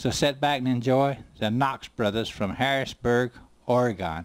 So sit back and enjoy the Knox Brothers from Harrisburg, Oregon.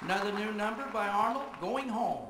Another new number by Arnold, Going Home.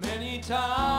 Many times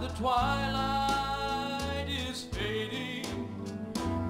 the twilight is fading,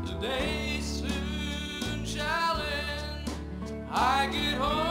the day soon shall end. I get home.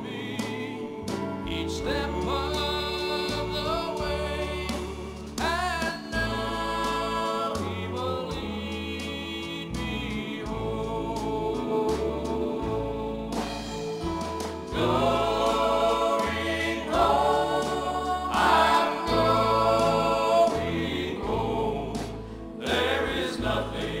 Nothing.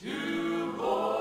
to Lord.